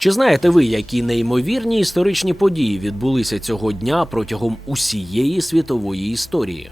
Чи знаєте ви, які неймовірні історичні події відбулися цього дня протягом усієї світової історії?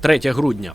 3 грудня.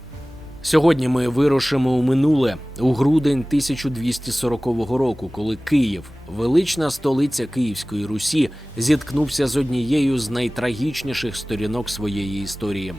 Сьогодні ми вирушимо у минуле у грудень 1240 року, коли Київ, велична столиця Київської Русі, зіткнувся з однією з найтрагічніших сторінок своєї історії.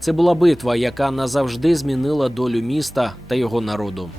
Це була битва, яка назавжди змінила долю міста та його народу.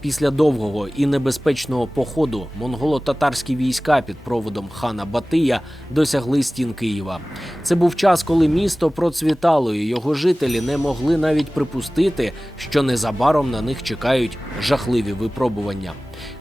Після довгого і небезпечного походу монголо-татарські війська під проводом хана Батия досягли стін Києва. Це був час, коли місто процвітало, і його жителі не могли навіть припустити, що незабаром на них чекають жахливі випробування.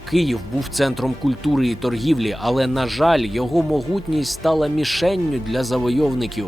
Київ був центром культури і торгівлі, але на жаль, його могутність стала мішенню для завойовників.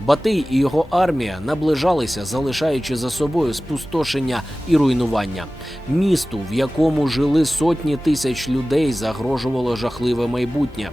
Батий і його армія наближалися, залишаючи за собою спустошення і руйнування. Місту, в якому жили сотні тисяч людей, загрожувало жахливе майбутнє.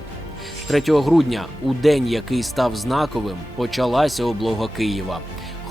3 грудня, у день, який став знаковим, почалася облога Києва.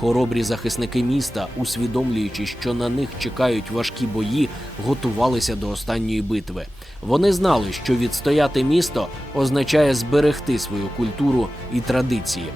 Хоробрі захисники міста, усвідомлюючи, що на них чекають важкі бої, готувалися до останньої битви. Вони знали, що відстояти місто означає зберегти свою культуру і традиції.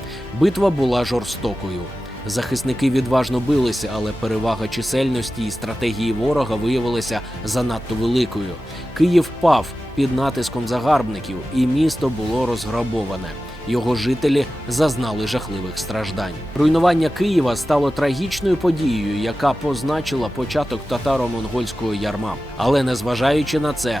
Битва була жорстокою. Захисники відважно билися, але перевага чисельності і стратегії ворога виявилася занадто великою. Київ впав під натиском загарбників, і місто було розграбоване. Його жителі зазнали жахливих страждань. Руйнування Києва стало трагічною подією, яка позначила початок татаро-монгольського ярма. Але незважаючи на це,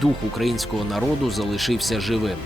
дух українського народу залишився живим.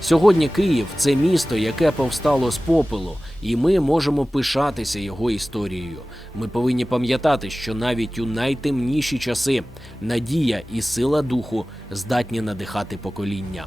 Сьогодні Київ це місто, яке повстало з попелу, і ми можемо пишатися його історією. Ми повинні пам'ятати, що навіть у найтемніші часи надія і сила духу здатні надихати покоління.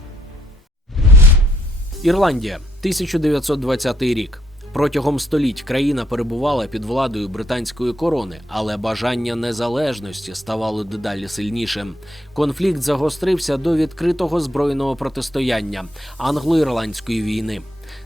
Ірландія, 1920 рік. Протягом століть країна перебувала під владою британської корони, але бажання незалежності ставало дедалі сильнішим. Конфлікт загострився до відкритого збройного протистояння англо-ірландської війни.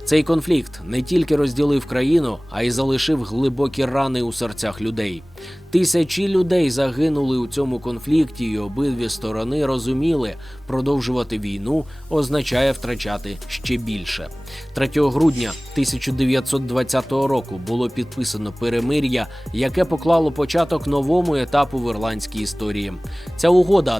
Цей конфлікт не тільки розділив країну, а й залишив глибокі рани у серцях людей. Тисячі людей загинули у цьому конфлікті, і обидві сторони розуміли, продовжувати війну означає втрачати ще більше. 3 грудня 1920 року було підписано перемир'я, яке поклало початок новому етапу в ірландській історії. Ця угода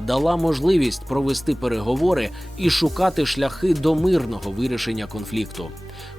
дала можливість провести переговори і шукати шляхи до мирного вирішення конфлікту.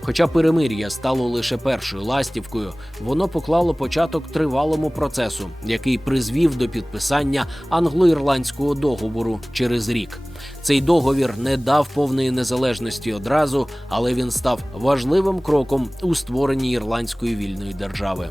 Хоча перемир'я стало лише першою ластівкою, воно поклало початок тривалому процесу, який призвів до підписання англо-ірландського договору через рік. Цей договір не дав повної незалежності одразу, але він став важливим кроком у створенні ірландської вільної держави.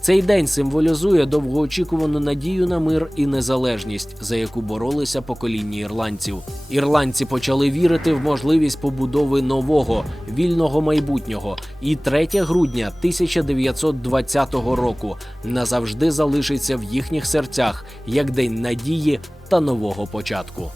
Цей день символізує довгоочікувану надію на мир і незалежність, за яку боролися покоління ірландців. Ірландці почали вірити в можливість побудови нового вільного майбутнього. І 3 грудня 1920 року назавжди залишиться в їхніх серцях як день надії та нового початку.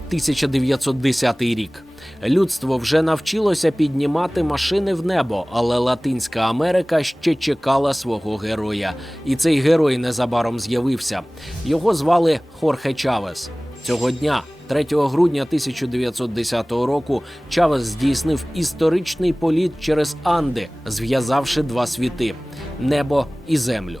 1910 рік. Людство вже навчилося піднімати машини в небо, але Латинська Америка ще чекала свого героя. І цей герой незабаром з'явився. Його звали Хорхе Чавес. Цього дня, 3 грудня 1910 року, Чавес здійснив історичний політ через Анди, зв'язавши два світи небо і землю.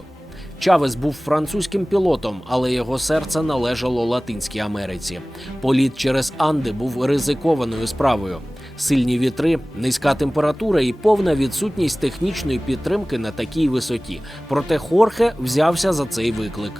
Чавес був французьким пілотом, але його серце належало Латинській Америці. Політ через Анди був ризикованою справою. Сильні вітри, низька температура і повна відсутність технічної підтримки на такій висоті. Проте Хорхе взявся за цей виклик.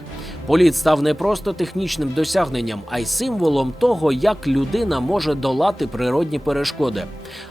Політ став не просто технічним досягненням, а й символом того, як людина може долати природні перешкоди.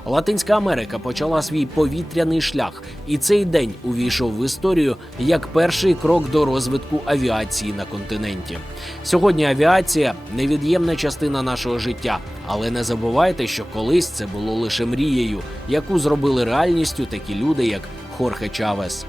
Латинська Америка почала свій повітряний шлях, і цей день увійшов в історію як перший крок до розвитку авіації на континенті. Сьогодні авіація невід'ємна частина нашого життя, але не забувайте, що колись це було лише мрією, яку зробили реальністю такі люди, як Хорхе Чавес.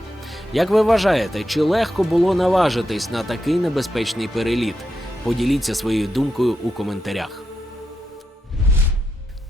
Як ви вважаєте, чи легко було наважитись на такий небезпечний переліт? Поділіться своєю думкою у коментарях.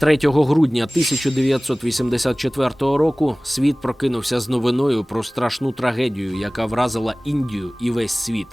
3 грудня 1984 року світ прокинувся з новиною про страшну трагедію, яка вразила Індію і весь світ.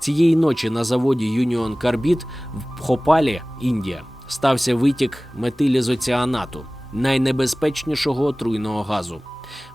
Цієї ночі на заводі Юніон Карбід в Пхопалі, Індія, стався витік метилізоціанату, найнебезпечнішого отруйного газу.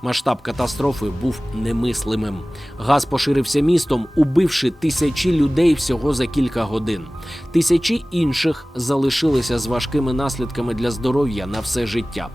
Масштаб катастрофи був немислимим. Газ поширився містом, убивши тисячі людей всього за кілька годин. Тисячі інших залишилися з важкими наслідками для здоров'я на все життя.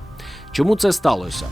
Чому це сталося?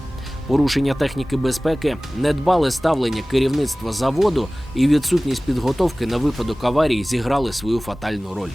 Порушення техніки безпеки, недбале ставлення керівництва заводу і відсутність підготовки на випадок аварії зіграли свою фатальну роль.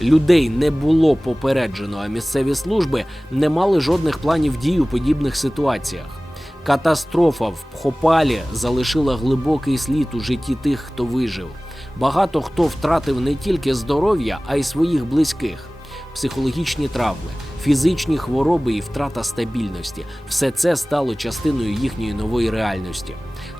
Людей не було попереджено, а місцеві служби не мали жодних планів дій у подібних ситуаціях. Катастрофа в Пхопалі залишила глибокий слід у житті тих, хто вижив. Багато хто втратив не тільки здоров'я, а й своїх близьких. Психологічні травми, фізичні хвороби і втрата стабільності все це стало частиною їхньої нової реальності.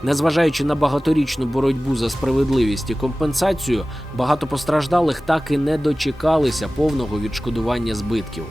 Незважаючи на багаторічну боротьбу за справедливість і компенсацію, багато постраждалих так і не дочекалися повного відшкодування збитків.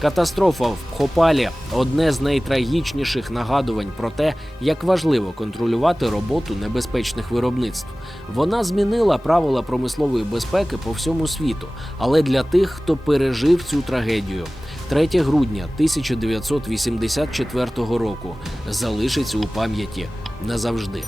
Катастрофа в Пхопалі одне з найтрагічніших нагадувань про те, як важливо контролювати роботу небезпечних виробництв. Вона змінила правила промислової безпеки по всьому світу, але для тих, хто пережив цю трагедію. 3 грудня 1984 року залишиться у пам'яті назавжди.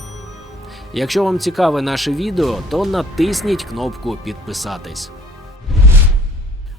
Якщо вам цікаве наше відео, то натисніть кнопку підписатись.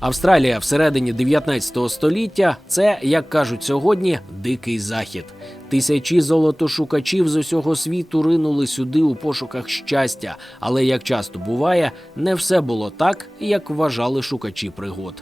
Австралія всередині 19 століття це, як кажуть сьогодні, дикий захід. Тисячі золотошукачів з усього світу ринули сюди у пошуках щастя, але як часто буває, не все було так, як вважали шукачі пригод.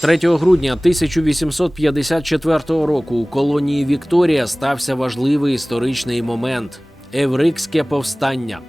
3 грудня 1854 року у колонії Вікторія стався важливий історичний момент Еврикське повстання.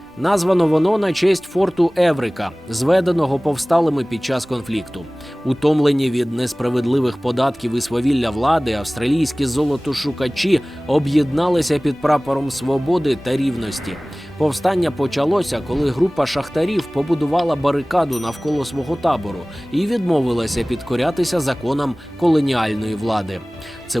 Названо воно на честь форту Еврика, зведеного повсталими під час конфлікту. Утомлені від несправедливих податків і свавілля влади, австралійські золотошукачі об'єдналися під прапором свободи та рівності. Повстання почалося, коли група шахтарів побудувала барикаду навколо свого табору і відмовилася підкорятися законам колоніальної влади. Це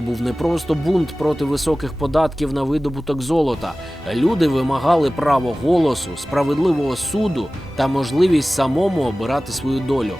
був не просто бунт проти високих податків на видобуток золота. Люди вимагали право голосу, справедливого суду та можливість самому обирати свою долю.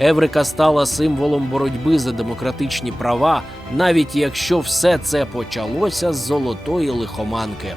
Еврика стала символом боротьби за демократичні права, навіть якщо все це почалося з золотої лихоманки.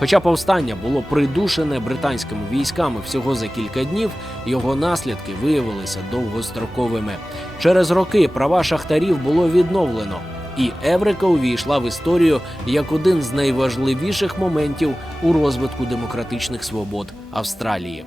Хоча повстання було придушене британськими військами всього за кілька днів, його наслідки виявилися довгостроковими. Через роки права шахтарів було відновлено, і Еврика увійшла в історію як один з найважливіших моментів у розвитку демократичних свобод Австралії.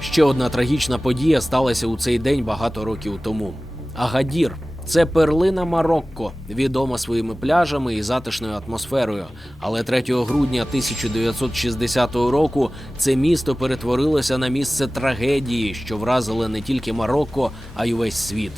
Ще одна трагічна подія сталася у цей день багато років тому. Агадір це перлина Марокко, відома своїми пляжами і затишною атмосферою. Але 3 грудня 1960 року це місто перетворилося на місце трагедії, що вразили не тільки Марокко, а й увесь світ.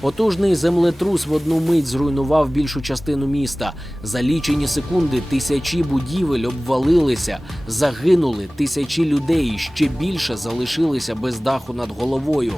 Потужний землетрус в одну мить зруйнував більшу частину міста. За лічені секунди тисячі будівель обвалилися, загинули тисячі людей, і ще більше залишилися без даху над головою.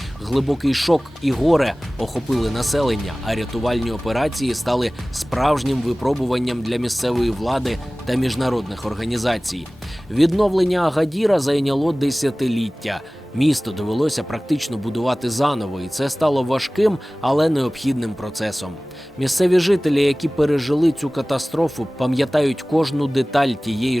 Глибокий шок і горе охопили населення, а рятувальні операції стали справжнім випробуванням для місцевої влади та міжнародних організацій. Відновлення Агадіра зайняло десятиліття. Місто довелося практично будувати заново, і це стало важким, але необхідним процесом. Місцеві жителі, які пережили цю катастрофу, пам'ятають кожну деталь тієї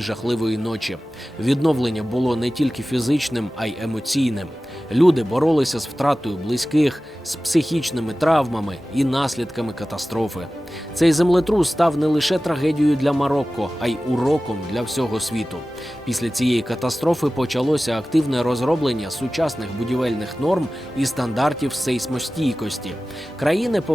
жахливої ночі. Відновлення було не тільки фізичним, а й емоційним. Люди боролися з втратою близьких, з психічними травмами і наслідками катастрофи. Цей землетрус став не лише трагедією для Марокко, а й уроком для всього світу. Після цієї катастрофи почалося активне розроблення сучасних будівельних норм і стандартів сейсмостійкості. Країни по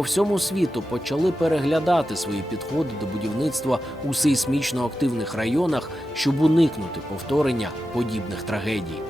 всьому світу почали переглядати свої підходи до будівництва у сейсмічно активних районах, щоб уникнути повторення подібних трагедій.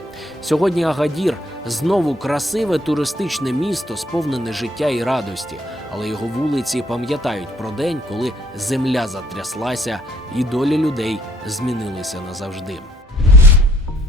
Сьогодні Агадір знову красиве туристичне місто, сповнене життя і радості, але його вулиці пам'ятають про день, коли земля затряслася і долі людей змінилися назавжди.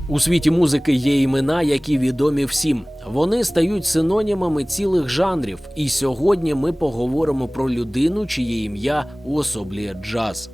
У світі музики є імена, які відомі всім. Вони стають синонімами цілих жанрів. І сьогодні ми поговоримо про людину, чиє ім'я уособлює джаз.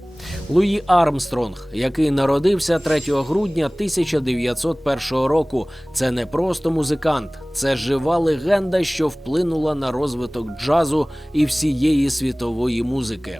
Луї Армстронг, який народився 3 грудня 1901 року. Це не просто музикант, це жива легенда, що вплинула на розвиток джазу і всієї світової музики.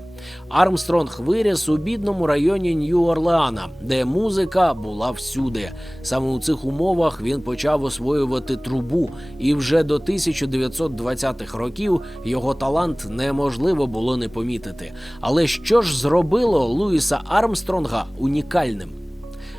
Армстронг виріс у бідному районі Нью-Орлеана, де музика була всюди. Саме у цих умовах він почав освоювати трубу, і вже до 1920-х років його талант неможливо було не помітити. Але що ж зробило Луїса Армстронга унікальним?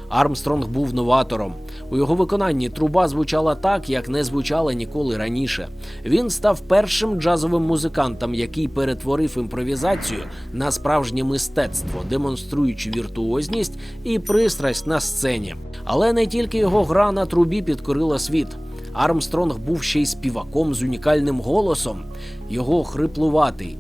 Армстронг був новатором. У його виконанні труба звучала так, як не звучала ніколи раніше. Він став першим джазовим музикантом, який перетворив імпровізацію на справжнє мистецтво, демонструючи віртуозність і пристрасть на сцені. Але не тільки його гра на трубі підкорила світ. Армстронг був ще й співаком з унікальним голосом. Його хриплуватий,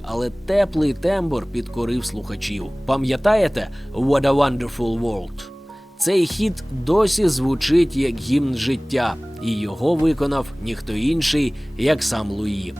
але теплий тембр підкорив слухачів. Пам'ятаєте «What a wonderful world»? Цей хіт досі звучить як гімн життя, і його виконав ніхто інший, як сам Луї.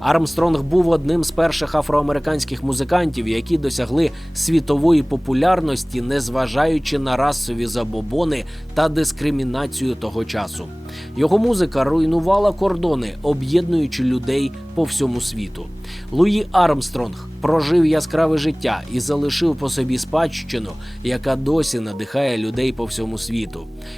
Армстронг був одним з перших афроамериканських музикантів, які досягли світової популярності, незважаючи на расові забобони та дискримінацію того часу. Його музика руйнувала кордони, об'єднуючи людей по всьому світу. Луї Армстронг прожив яскраве життя і залишив по собі спадщину, яка досі надихає людей по всьому світу.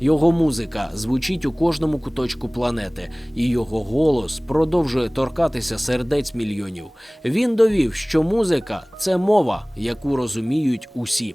Його музика звучить у кожному куточку планети, і його голос продовжує торкатися сердець мільйонів. Він довів, що музика це мова, яку розуміють усі.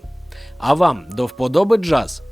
А вам до вподоби джаз?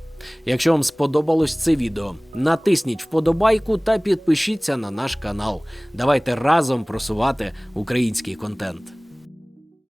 Якщо вам сподобалось це відео, натисніть вподобайку та підпишіться на наш канал. Давайте разом просувати український контент.